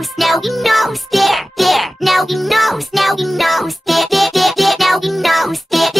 knows, now he knows. There, there, now he knows, now he knows. There, there, there, there, now he knows. There, there,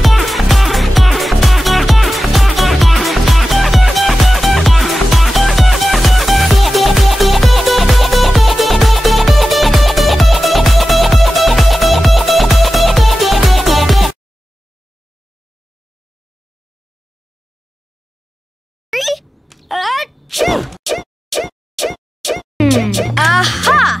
Aha!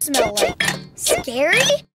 Smell like scary?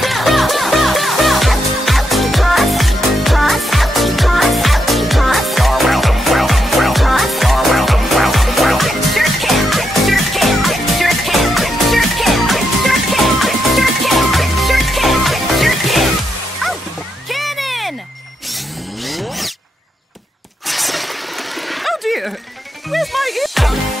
Where's my ear?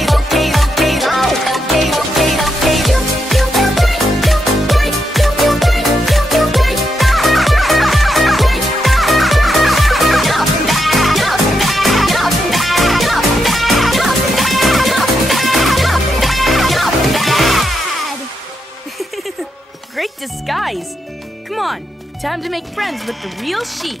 Great disguise. Come on, time to make friends with the real sheep.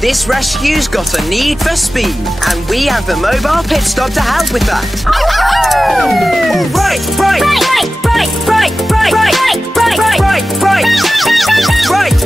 This rescue's got a need for speed, and we have the mobile pit stop to help with that. All right, right, right, right, right, right, right, right, right, right, right, right, right, right, right,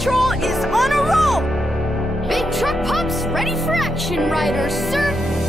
Patrol is on a roll. Big truck pups ready for action, Ryder, sir.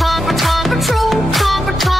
Tom, Tom, Patrol, Tom, Tom.